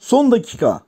Son dakika.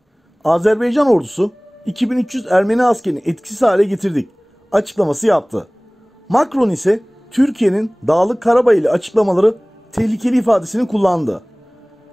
Azerbaycan ordusu 2300 Ermeni askerini etkisiz hale getirdik açıklaması yaptı. Macron ise Türkiye'nin Dağlık Karabağ ile açıklamaları tehlikeli ifadesini kullandı.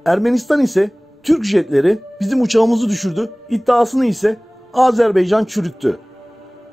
Ermenistan ise Türk jetleri bizim uçağımızı düşürdü iddiasını ise Azerbaycan çürüttü.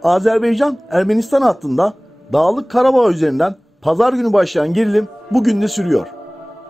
Azerbaycan Ermenistan hattında Dağlık Karabağ üzerinden pazar günü başlayan gerilim bugün de sürüyor.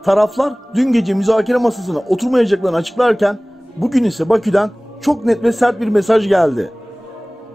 Taraflar dün gece müzakere masasına oturmayacaklarını açıklarken bugün ise Bakü'den çok net ve sert bir mesaj geldi.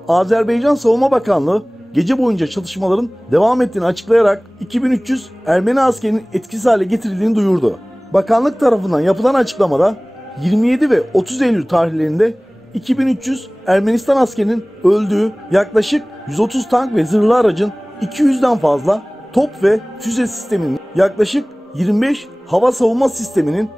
Azerbaycan Savunma Bakanlığı gece boyunca çatışmaların devam ettiğini açıklayarak 2300 Ermeni askerinin etkisiz hale getirildiğini duyurdu. Bakanlık tarafından yapılan açıklamada 27 ve 30 Eylül tarihlerinde 2300 Ermenistan askerinin öldüğü yaklaşık 130 tank ve zırhlı aracın 200'den fazla top ve füze sisteminin yaklaşık 25 hava savunma sisteminin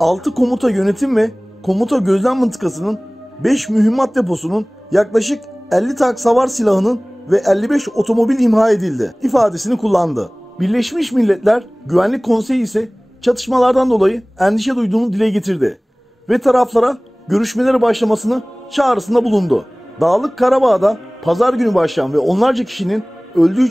6 komuta yönetim ve komuta gözlem mıntıkasının 5 mühimmat deposunun yaklaşık 50 tank savar silahının ve 55 otomobil imha edildi ifadesini kullandı. Birleşmiş Milletler Güvenlik Konseyi ise çatışmalardan dolayı endişe duyduğunu dile getirdi ve taraflara görüşmelere başlamasını çağrısında bulundu. Dağlık Karabağ'da pazar günü başlayan ve onlarca kişinin öldüğü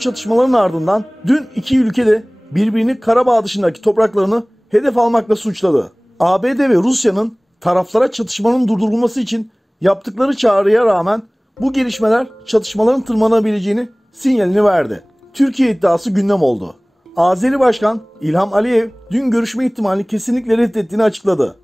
çatışmaların ardından dün iki ülke de birbirini Karabağ dışındaki topraklarını hedef almakla suçladı. ABD ve Rusya'nın taraflara çatışmanın durdurulması için yaptıkları çağrıya rağmen bu gelişmeler çatışmaların tırmanabileceğini sinyalini verdi. Türkiye iddiası gündem oldu. Azeri Başkan İlham Aliyev dün görüşme ihtimalini kesinlikle reddettiğini açıkladı.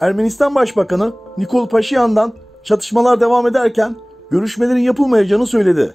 Ermenistan Başbakanı Nikol Paşinyan'dan çatışmalar devam ederken görüşmelerin yapılmayacağını söyledi.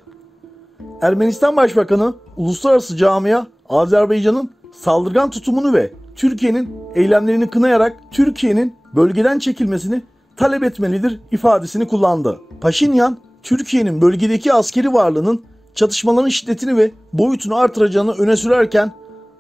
Ermenistan Başbakanı uluslararası camia Azerbaycan'ın saldırgan tutumunu ve Türkiye'nin eylemlerini kınayarak Türkiye'nin bölgeden çekilmesini talep etmelidir ifadesini kullandı. Paşinyan, Türkiye'nin bölgedeki askeri varlığının çatışmaların şiddetini ve boyutunu artıracağını öne sürerken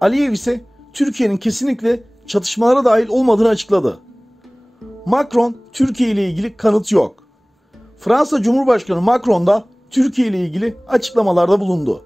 Aliyev ise Türkiye'nin kesinlikle çatışmalara dahil olmadığını açıkladı. Macron, Türkiye ile ilgili kanıt yok. Fransa Cumhurbaşkanı Macron da Türkiye ile ilgili açıklamalarda bulundu.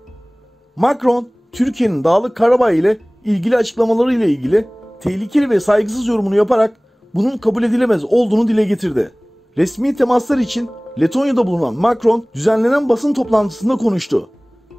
Macron, Türkiye'nin Dağlık Karabağ ile ilgili açıklamaları ile ilgili tehlikeli ve saygısız yorumunu yaparak bunun kabul edilemez olduğunu dile getirdi. Resmi temaslar için Letonya'da bulunan Macron düzenlenen basın toplantısında konuştu.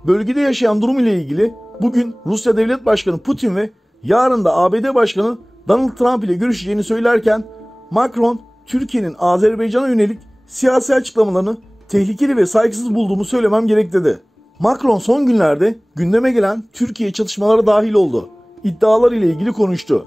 Bölgede yaşayan durum ile ilgili bugün Rusya Devlet Başkanı Putin ve yarın da ABD Başkanı Donald Trump ile görüşeceğini söylerken Macron Türkiye'nin Azerbaycan'a yönelik siyasi açıklamalarını tehlikeli ve saygısız bulduğumu söylemem gerek dedi. Macron son günlerde gündeme gelen Türkiye çatışmalara dahil oldu. İddialar ile ilgili konuştu.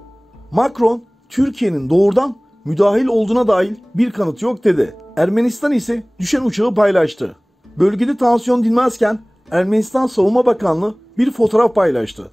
Macron Türkiye'nin doğrudan müdahil olduğuna dair bir kanıt yok dedi. Ermenistan ise düşen uçağı paylaştı. Bölgede tansiyon dinmezken Ermenistan Savunma Bakanlığı bir fotoğraf paylaştı.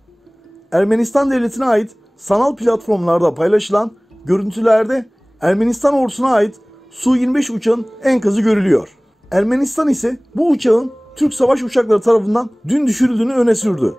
Ermenistan devletine ait sanal platformlarda paylaşılan görüntülerde Ermenistan ordusuna ait Su-25 uçağın enkazı görülüyor. Ermenistan ise bu uçağın Türk savaş uçakları tarafından dün düşürüldüğünü öne sürdü.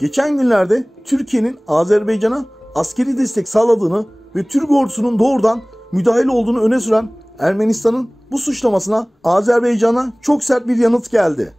Geçen günlerde Türkiye'nin Azerbaycan'a askeri destek sağladığını ve Türk ordusunun doğrudan müdahil olduğunu öne süren Ermenistan'ın bu suçlamasına Azerbaycan'a çok sert bir yanıt geldi.